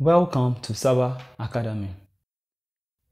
Welcome to Sabbah Academy.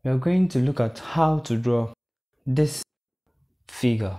We are going to look at how to draw this figure.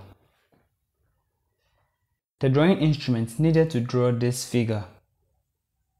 The drawing instruments needed to draw this figure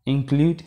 include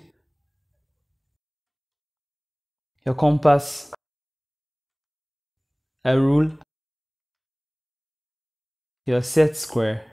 your compass, a rule, your set square,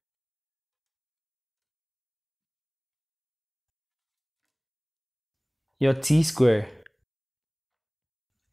your T-square,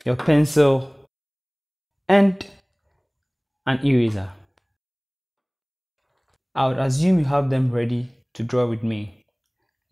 your pencil, and an eraser. I would assume you have them ready to draw with me.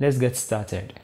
Let's get started.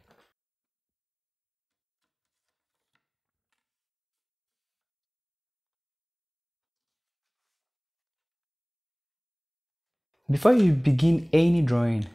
Before you begin any drawing,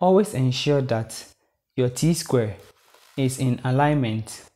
always ensure that your T-square is in alignment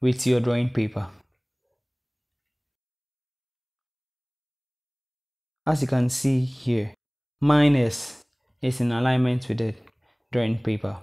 with your drawing paper. As you can see here, minus is in alignment with the drawing paper.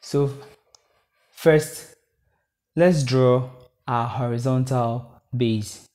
So first, let's draw our horizontal base.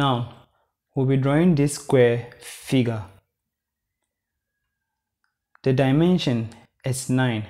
Now, we'll be drawing this square figure. The dimension is 9,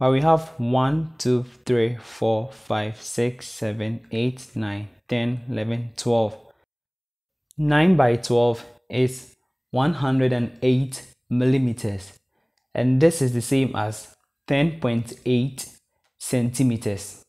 but we have 1, 2, 3, 4, 5, 6, 7, 8, 9, 10, 11, 12. 9 by 12 is 108 millimeters, and this is the same as 10.8 centimeters.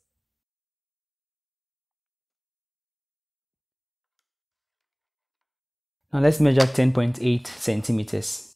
Now let's measure 10.8 centimeters.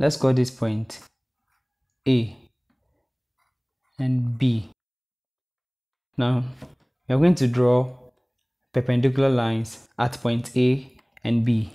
Let's call this point A and B. Now we are going to draw perpendicular lines at point A and B.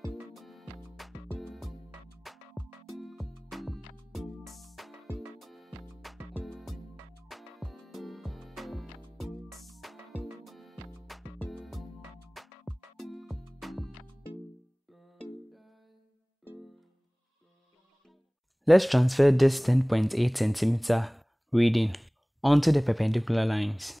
Let's transfer this 10.8 centimeter reading onto the perpendicular lines.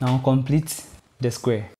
Now complete the square.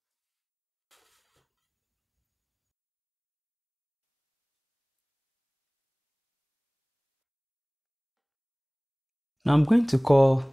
Now I'm going to call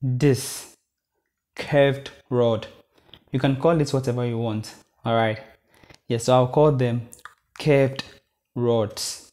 this curved rod. You can call it whatever you want. All right. Yes, so I'll call them curved rods.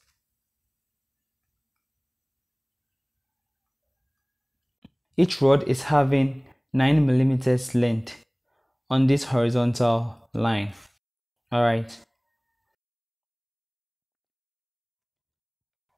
Each rod is having 9 millimeters length on this horizontal line. All right.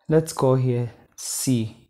Let's call here C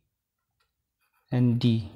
and D.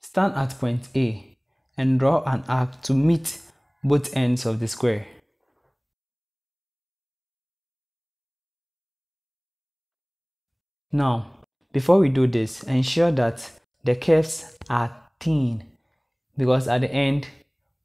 Stand at point A and draw an arc to meet both ends of the square. Now, before we do this, ensure that the curves are thin because at the end,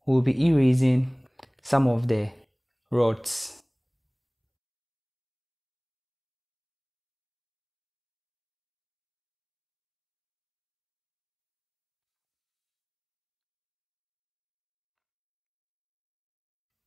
we'll be erasing some of the rods.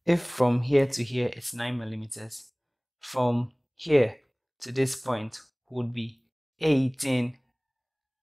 If from here to here it's 9 millimeters, from here to this point would be 18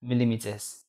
millimeters.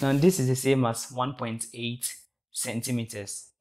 Now this is the same as 1.8 centimeters.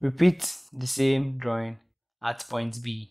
Repeat the same drawing at point B.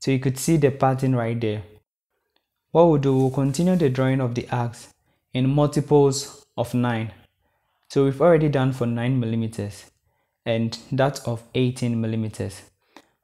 So you could see the pattern right there. What we'll do, we'll continue the drawing of the arcs in multiples of 9. So we've already done for 9 millimeters and that of 18 millimeters.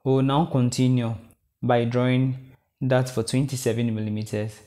We'll now continue by drawing that for 27 millimeters.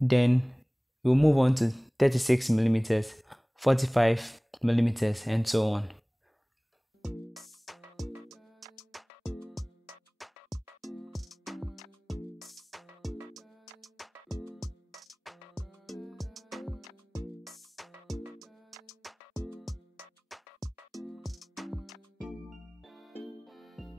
Then we'll move on to 36 millimeters, 45 millimeters, and so on.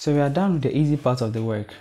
So we are done with the easy part of the work.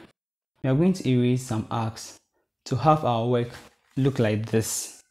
We are going to erase some arcs to have our work look like this.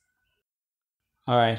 Alright.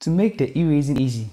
To make the erasing easy,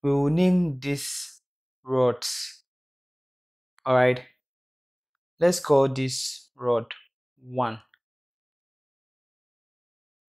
we will name these rods. Alright. Let's call this rod 1,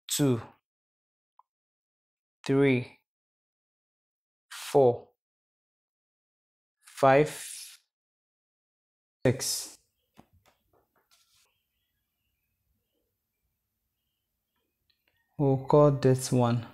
2, three, four, five, six. We'll call this one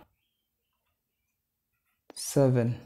seven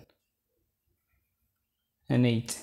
and eight.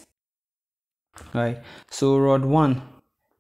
Right. So rod one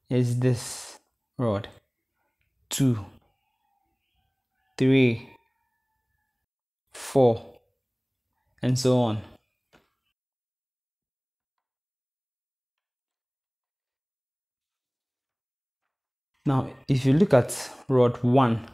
is this rod. Two, three, 4 and so on Now, if you look at rod 1,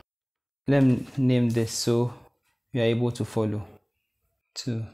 let me name this so you are able to follow. 2,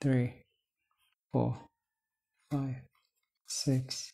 3, 4, 5, 6,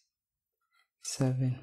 7,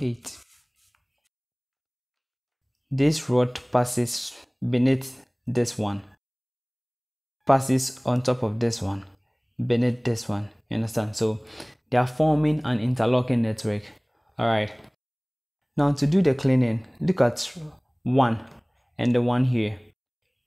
8. This rod passes beneath this one, passes on top of this one, beneath this one. You understand? So they are forming an interlocking network. All right. Now to do the cleaning, look at one and the one here.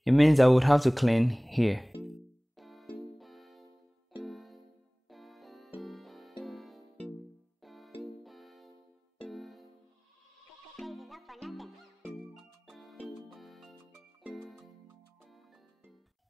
It means I would have to clean here.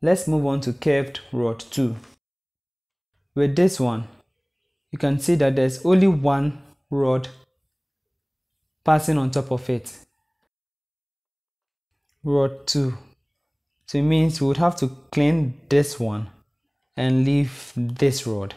Let's move on to curved rod 2. With this one, you can see that there's only one rod passing on top of it. Rod 2. So it means we would have to clean this one and leave this rod.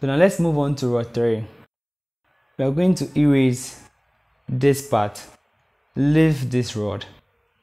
So now let's move on to rod 3. We are going to erase this part, leave this rod,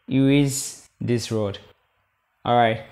erase this rod. Alright,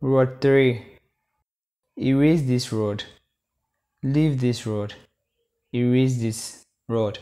rod 3, erase this rod, leave this rod, erase this rod.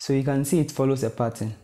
So you can see it follows a pattern.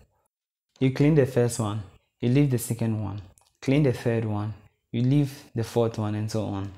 You clean the first one, you leave the second one, clean the third one, you leave the fourth one and so on.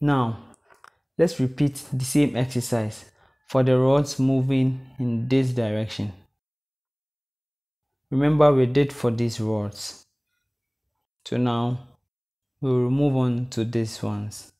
Now, let's repeat the same exercise for the rods moving in this direction. Remember we did for these rods. So now, we'll move on to these ones.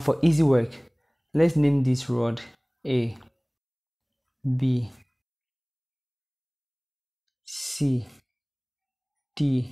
For easy work, Let's name this rod A, B, C, D,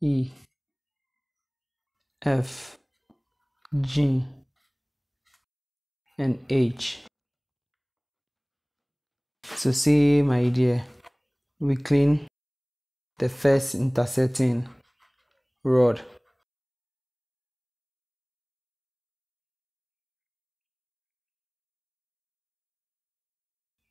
E, F, G, and H. So same idea, we clean the first intersecting rod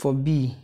For B,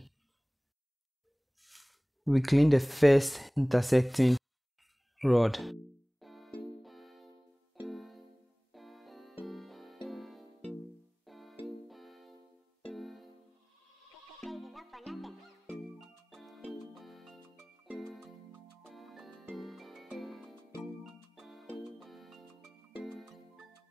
we clean the first intersecting rod.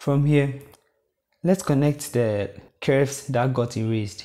From here, let's connect the curves that got erased.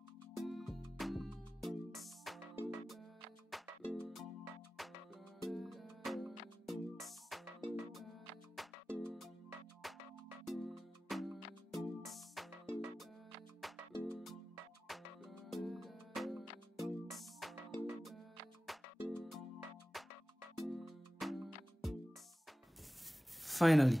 Finally,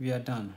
we are done.